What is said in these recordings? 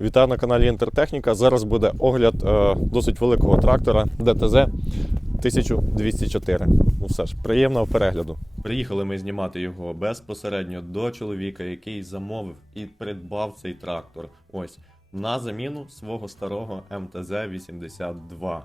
Вітаю на каналі Інтертехніка. Зараз буде огляд е, досить великого трактора ДТЗ 1204. Ну все ж, приємного перегляду. Приїхали ми знімати його безпосередньо до чоловіка, який замовив і придбав цей трактор. Ось на заміну свого старого МТЗ-82.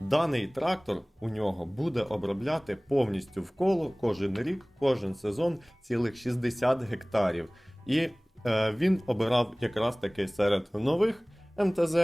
Даний трактор у нього буде обробляти повністю в коло кожен рік, кожен сезон цілих 60 гектарів. І він обирав якраз таки серед нових МТЗ.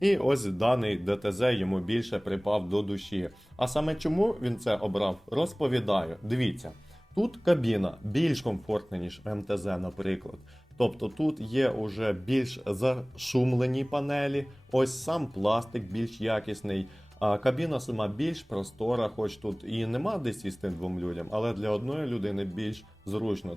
І ось даний ДТЗ йому більше припав до душі. А саме чому він це обрав, розповідаю. Дивіться, тут кабіна більш комфортна, ніж МТЗ, наприклад. Тобто тут є уже більш зашумлені панелі, ось сам пластик більш якісний. А кабіна сама більш простора, хоч тут і нема де сісти двом людям, але для одної людини більш зручно.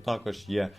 Також є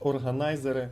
органайзери,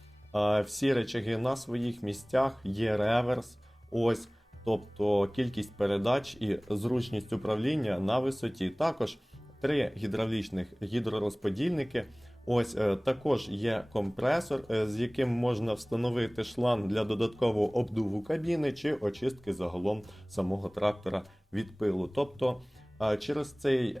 всі речаги на своїх місцях, є реверс. Ось, тобто кількість передач і зручність управління на висоті. Також три гідравлічних гідророзподільники. Ось е, також є компресор, е, з яким можна встановити шланг для додаткового обдуву кабіни чи очистки загалом самого трактора від пилу. Тобто е, через цей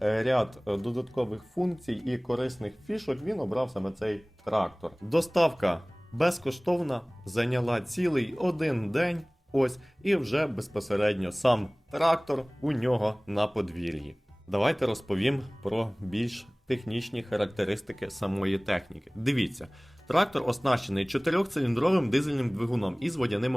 ряд додаткових функцій і корисних фішок він обрав саме цей трактор. Доставка безкоштовна, зайняла цілий один день. Ось, і вже безпосередньо сам трактор у нього на подвір'ї. Давайте розповім про більш технічні характеристики самої техніки. Дивіться, трактор оснащений чотирьохциліндровим дизельним двигуном із водяним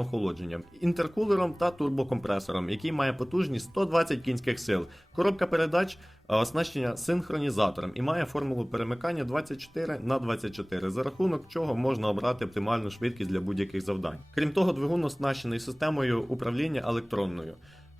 охолодженням, інтеркулером та турбокомпресором, який має потужність 120 кінських сил. Коробка передач оснащена синхронізатором і має формулу перемикання 24 на 24, за рахунок чого можна обрати оптимальну швидкість для будь-яких завдань. Крім того, двигун оснащений системою управління електронною.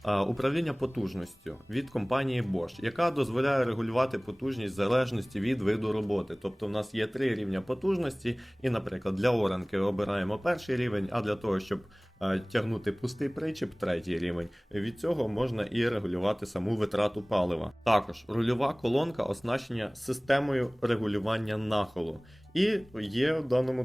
Е, Управління потужністю від компанії Bosch, яка дозволяє регулювати потужність залежності від виду роботи. Тобто, в нас є три рівня потужності, і, наприклад, для оранки обираємо перший рівень, а для того, щоб е, тягнути пустий причіп, третій рівень. Від цього можна і регулювати саму витрату палива. Також рульова колонка оснащена системою регулювання нахилу. І є в даному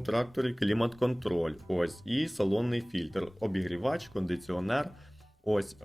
тракторі клімат-контроль. Ось і салонний фільтр, обігрівач, кондиціонер. Ось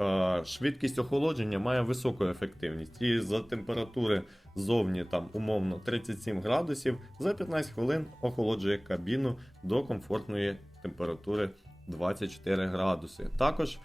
швидкість охолодження має високу ефективність. І за температури зовні там умовно 37 градусів, за 15 хвилин охолоджує кабіну до комфортної температури 24 градуси. Також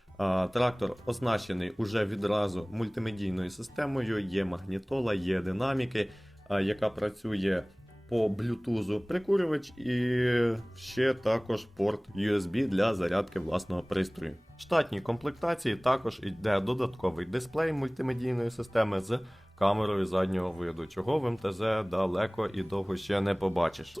трактор оснащений уже відразу мультимедійною системою. Є магнітола, є динаміки, яка працює по блютузу прикурювач і ще також порт USB для зарядки власного пристрою. Штатній комплектації також йде додатковий дисплей мультимедійної системи з камерою заднього виду, чого в МТЗ далеко і довго ще не побачиш. З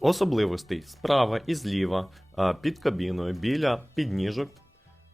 Особливостей справа і зліва під кабіною біля підніжок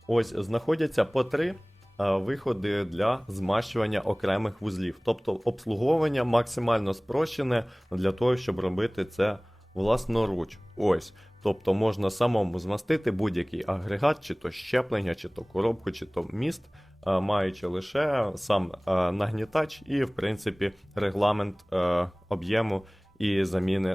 ось знаходяться по три виходи для змащування окремих вузлів. Тобто обслуговування максимально спрощене для того, щоб робити це власноруч. Ось. Тобто можна самому змастити будь-який агрегат, чи то щеплення, чи то коробку, чи то міст, маючи лише сам нагнітач і, в принципі, регламент е, об'єму і заміни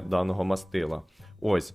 даного мастила. Ось.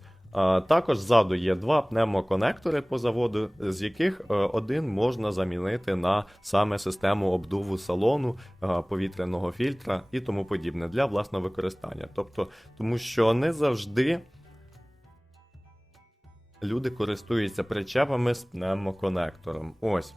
Також ззаду є два пневмоконектори по заводу, з яких е, один можна замінити на саме систему обдуву салону, е, повітряного фільтра і тому подібне для власного використання. Тобто, тому що не завжди люди користуються причепами з пневмоконектором. Ось.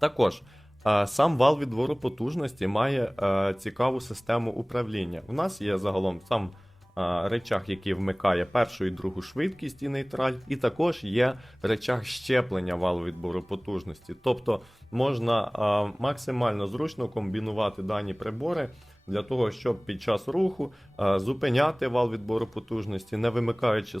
Також. е, Сам вал відбору потужності має е, цікаву систему управління. У нас є загалом сам а, речах, який вмикає першу і другу швидкість і нейтраль, і також є речах щеплення валу відбору потужності. Тобто можна а, максимально зручно комбінувати дані прибори для того, щоб під час руху зупиняти вал відбору потужності, не вимикаючи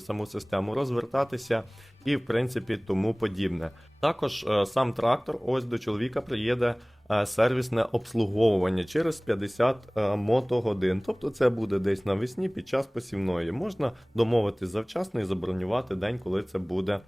саму систему, розвертатися і, в принципі, тому подібне. Також е, сам трактор, ось до чоловіка приїде е, сервісне обслуговування через 50 е, мотогодин. Тобто це буде десь навесні під час посівної. Можна домовитись завчасно і забронювати день, коли це буде е,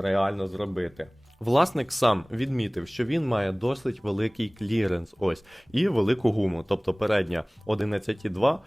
реально зробити. Власник сам відмітив, що він має досить великий кліренс, ось, і велику гуму. Тобто передня 11,2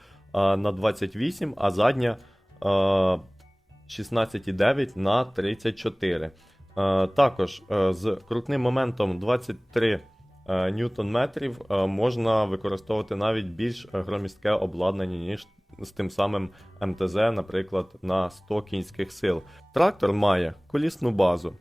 на 28, а задня 16,9 на 34. Е, Також е, з крутним моментом 23 е, ньютон-метрів е, можна використовувати навіть більш громістке обладнання, ніж з тим самим МТЗ, наприклад, на 100 кінських сил. Трактор має колісну базу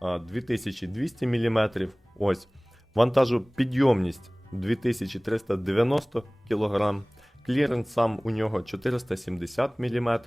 2200 мм. Ось вантажопідйомність 2390 кг. Кліренс сам у нього 470 мм.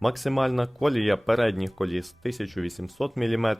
Максимальна колія передніх коліс 1800 мм,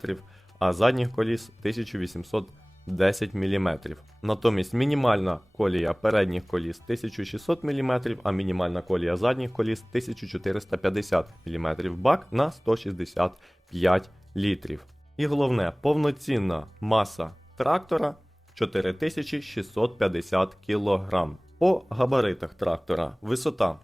а задніх коліс 1810 мм. Натомість мінімальна колія передніх коліс 1600 мм, а мінімальна колія задніх коліс 1450 мм. Бак на 165 літрів. І головне, повноцінна маса трактора 4650 кг. По габаритах трактора висота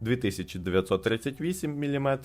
2938 мм,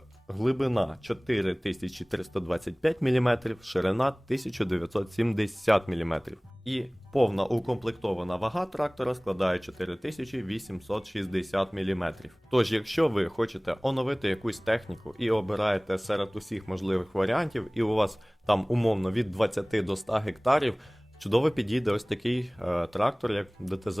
глибина 4325 мм, ширина 1970 мм. І повна укомплектована вага трактора складає 4860 мм. Тож, якщо ви хочете оновити якусь техніку і обираєте серед усіх можливих варіантів, і у вас там умовно від 20 до 100 гектарів, чудово підійде ось такий е, трактор, як ДТЗ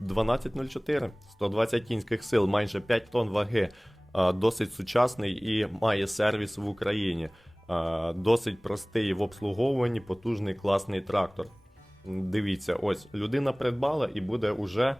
1204, 120 кінських сил, майже 5 тонн ваги, досить сучасний і має сервіс в Україні. Досить простий в обслуговуванні, потужний, класний трактор. Дивіться, ось людина придбала і буде уже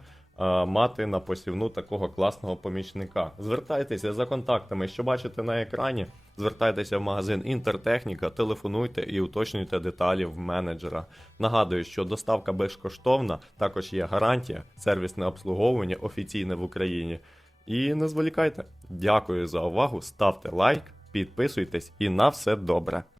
мати на посівну такого класного помічника. Звертайтеся за контактами, що бачите на екрані. Звертайтеся в магазин Інтертехніка, телефонуйте і уточнюйте деталі в менеджера. Нагадую, що доставка безкоштовна, також є гарантія, сервісне обслуговування офіційне в Україні. І не зволікайте. Дякую за увагу, ставте лайк, підписуйтесь і на все добре.